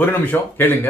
ஒரு நிமிஷம் கேளுங்க.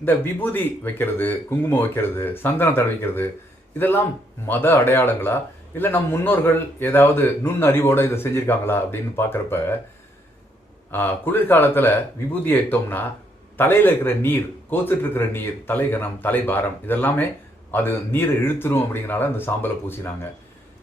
இந்த விபூதி வைக்கிறது குங்குமம் வைக்கிறது சந்தனம் தடவிக்கிறது இதெல்லாம் மத அடையாளங்களா? இல்லை நம் முன்னோர்கள் ஏதாவது நுண் அறிவோட இதை செஞ்சுருக்காங்களா அப்படின்னு பார்க்குறப்ப குளிர்காலத்தில் விபூதி எடுத்தோம்னா தலையில் இருக்கிற நீர் கோத்துட்டு இருக்கிற நீர் தலைகனம் தலைபாரம் இதெல்லாமே அது நீரை இழுத்துரும் அப்படிங்கிறனால அந்த சாம்பலை பூசினாங்க.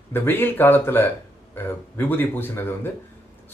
இந்த வெயில் காலத்தில் விபூதி பூசினது வந்து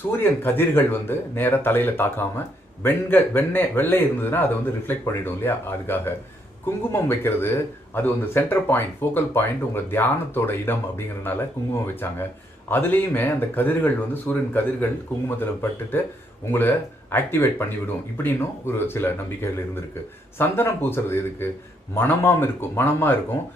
சூரியன் கதிர்கள் வந்து நேராக தலையில் தாக்காமல் வெண்கள் வெண்ணெய் வெள்ளை இருந்ததுன்னா அதை வந்து ரிஃப்ளெக்ட் பண்ணிடும் இல்லையா? அதுக்காக. குங்குமம் வைக்கிறது அது வந்து சென்டர் பாயிண்ட் ஃபோக்கல் பாயிண்ட் உங்கள் தியானத்தோட இடம் அப்படிங்கிறனால குங்குமம் வச்சாங்க. அதுலேயுமே அந்த கதிர்கள் வந்து சூரியன் கதிர்கள் குங்குமத்தில் பட்டுட்டு உங்களை ஆக்டிவேட் பண்ணிவிடும். இப்படின்னும் ஒரு சில நம்பிக்கைகள் இருந்திருக்கு. சந்தனம் பூசுறது எதுக்கு? மனமாம் இருக்கும் மனமாக இருக்கும்.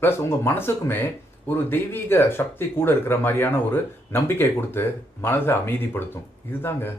ப்ளஸ் உங்கள் மனசுக்குமே ஒரு தெய்வீக சக்தி கூட இருக்கிற மாதிரியான ஒரு நம்பிக்கை கொடுத்து மனதை அமைதிப்படுத்தும். இதுதாங்க.